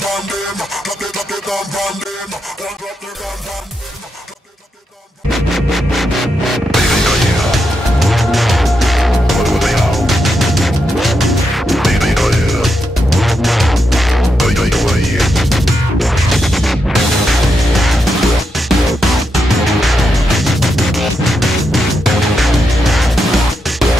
gun from them. Drop it, drop it gun from them. Drop, drop the gun from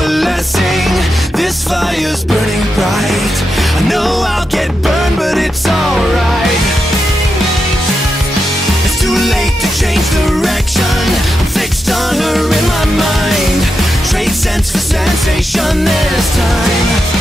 is coalescing. This fire's burning bright. I know I'll get burned, but it's alright. It's too late to change direction. I'm fixed on her in my mind. Trade sense for sensation. There's time.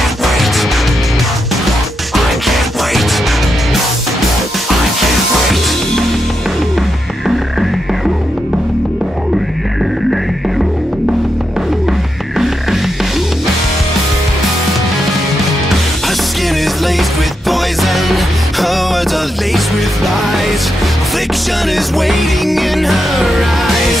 Waiting in her eyes.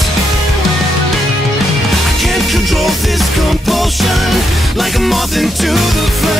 I can't control this compulsion like a moth into the flame.